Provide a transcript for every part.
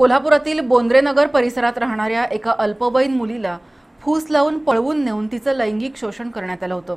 कोल्हापुरातील बोंद्रेनगर परिसरात राहणाऱ्या एका अल्पवयीन मुलीला फूस लावून पळवून नेऊन तिचं लैंगिक शोषण करण्यात आलं होतं.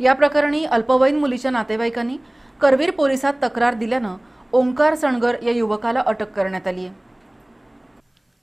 या प्रकरणी अल्पवयीन मुलीच्या नातेवाईकांनी करवीर पोलिसात तक्रार दिल्यानं ओंकार सणगर या युवकाला अटक करण्यात आली आहे.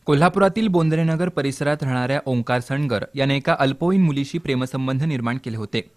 कोल्हापुरातील बोंद्रेनगर परिसरात राहणाऱ्या ओंकार सणगर याने एका अल्पवयीन मुलीशी प्रेमसंबंध निर्माण केले होते.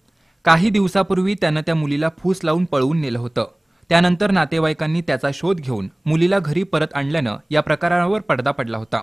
काही दिवसापूर्वी त्यानं त्या मुलीला फूस लावून पळवून नेलं होतं. त्यानंतर नातेवाईकांनी त्याचा शोध घेऊन मुलीला घरी परत आणल्यानं या प्रकारावर पडदा पडला होता.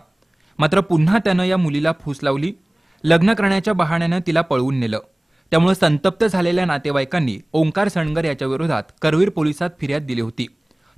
मात्र पुन्हा त्यानं या मुलीला फूस लावली. लग्न करण्याच्या बहाण्यानं तिला पळवून नेलं. त्यामुळे संतप्त झालेल्या नातेवाईकांनी ओंकार सणगर याच्या विरोधात करवीर पोलिसात फिर्याद दिली होती.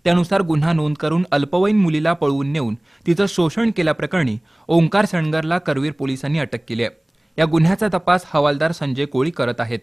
त्यानुसार गुन्हा नोंद करून अल्पवयीन मुलीला पळवून नेऊन तिचं शोषण केल्याप्रकरणी ओंकार सणगरला करवीर पोलिसांनी अटक केली आहे. या गुन्ह्याचा तपास हवालदार संजय कोळी करत आहेत.